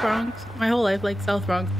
Bronx. My whole life, like South Bronx.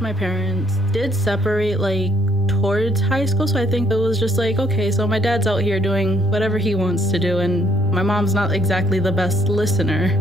My parents did separate like towards high school, so I think it was just like, okay, so my dad's out here doing whatever he wants to do, and my mom's not exactly the best listener.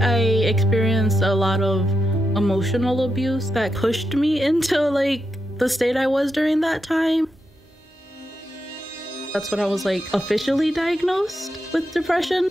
I experienced a lot of emotional abuse that pushed me into like the state I was during that time. That's when I was like officially diagnosed with depression.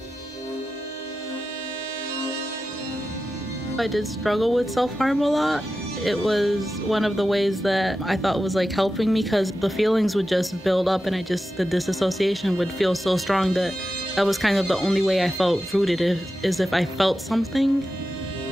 I did struggle with self harm a lot. It was one of the ways that I thought was like helping me because the feelings would just build up and I just, the disassociation would feel so strong that that was kind of the only way I felt rooted is, is if I felt something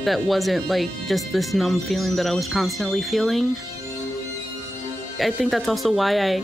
that wasn't like just this numb feeling that I was constantly feeling. I think that's also why I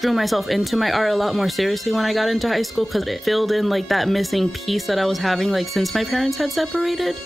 drew myself into my art a lot more seriously when I got into high school because it filled in like that missing piece that I was having like since my parents had separated.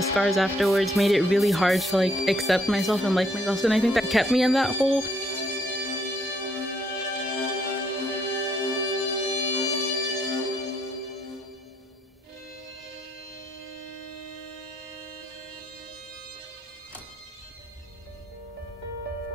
The scars afterwards made it really hard to like accept myself and like myself and I think that kept me in that hole.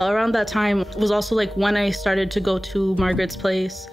Around that time was also like when I started to go to Margaret's place.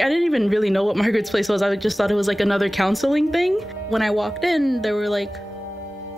I didn't even really know what Margaret's place was. I just thought it was like another counseling thing. When I walked in, there were like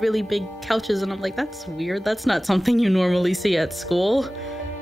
really big couches and I'm like, that's weird. That's not something you normally see at school.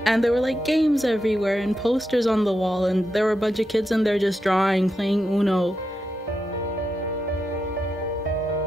And there were like games everywhere and posters on the wall and there were a bunch of kids in there just drawing, playing Uno.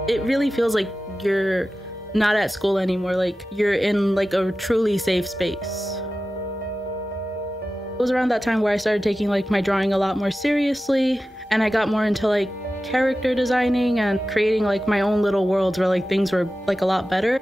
It really feels like you're not at school anymore. Like you're in like a truly safe space. It was around that time where I started taking like my drawing a lot more seriously and I got more into like character designing and creating like my own little worlds where like things were like a lot better.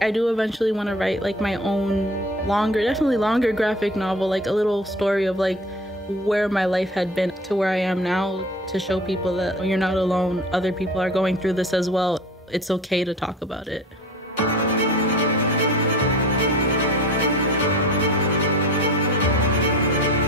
I do eventually want to write like my own longer, definitely longer graphic novel, like a little story of like where my life had been to where I am now to show people that you're not alone. Other people are going through this as well it's okay to talk about it.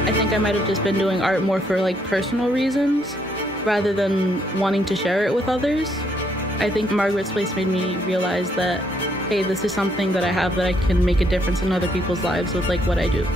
I think I might have just been doing art more for like personal reasons rather than wanting to share it with others. I think Margaret's Place made me realize that, hey, this is something that I have that I can make a difference in other people's lives with like what I do.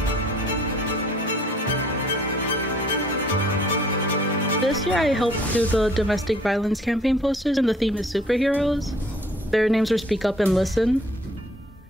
This year I helped do the domestic violence campaign posters and the theme is superheroes. Their names are Speak Up and Listen.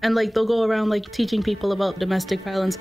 And like they'll go around like teaching people about domestic violence.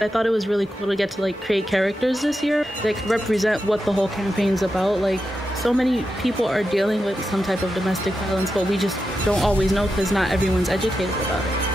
I thought it was really cool to get to like create characters this year that represent what the whole campaign's about. Like so many people are dealing with some type of domestic violence, but we just don't always know because not everyone's educated about it.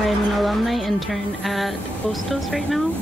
I'm an alumni intern at Hostos right now.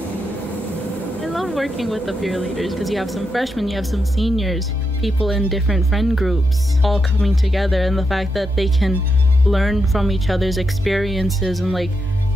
I love working with the peer leaders because you have some freshmen, you have some seniors, people in different friend groups all coming together, and the fact that they can learn from each other's experiences and like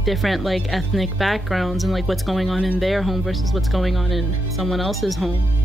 different like ethnic backgrounds and like what's going on in their home versus what's going on in someone else's home.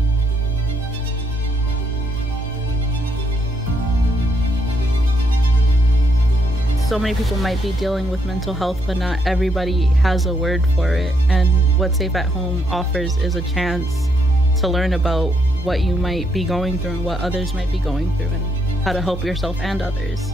so many people might be dealing with mental health, but not everybody has a word for it. And what Safe at Home offers is a chance to learn about what you might be going through and what others might be going through and how to help yourself and others.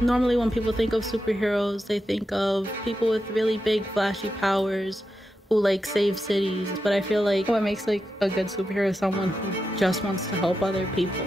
Normally, when people think of superheroes, they think of people with really big, flashy powers who like save cities. But I feel like what makes like a good superhero is someone who just wants to help other people.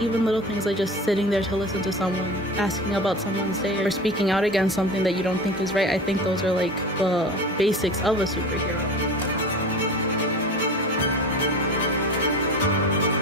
Even little things like just sitting there to listen to someone, asking about someone's day, or speaking out against something that you don't think is right. I think those are like the basics of a superhero.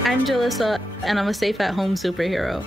I'm Julissa, and I'm a safe at home superhero.